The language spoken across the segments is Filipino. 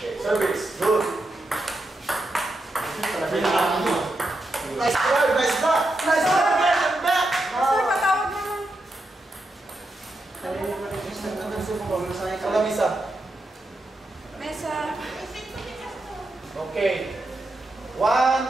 Okay, service. Good. Nice drive, nice block. Nice get it back. Sir, patawag naman. Kalamisa. Mesa. Okay. One,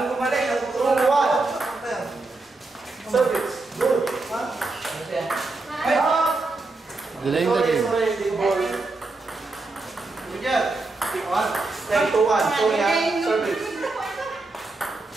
Lalong kumalik. Two, one. Service. Good. Huh? Ay! Ah, Galing na sorry, rin. sorry, di ball. Bigyan. One. Step to one. Sorry, ah. Service.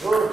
Good.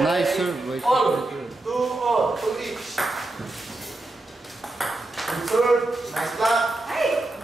Nice serve. Wait. All. Two all. Two each. Good serve. Nice block.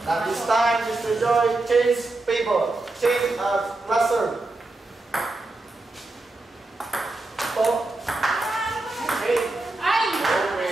Not this time, Mr. Joy. Change favor. Change uh, last serve. Stop. Okay. Okay.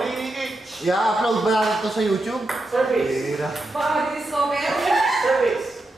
Three each. I-upload ba natin to sa YouTube? Service. Baka discover. Service.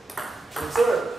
Good serve.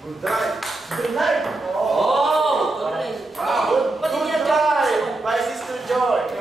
Good drive. Good drive. Oh. Oh! Good, good drive by Sister Joy.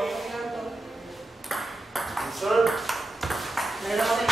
Good serve. Good drive.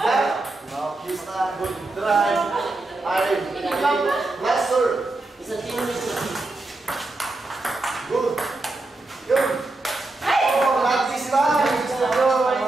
Left. No, please not. Good drive. I last serve. Isang team nito. Good. Good. Oh, not this time, Sister Joy.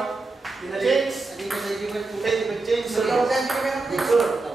Change. Change, change serve. Good serve. Good.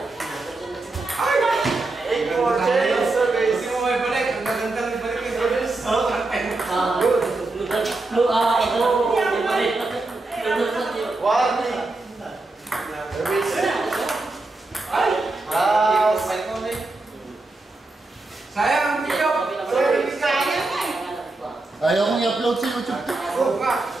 Alors on y applaudit le tout.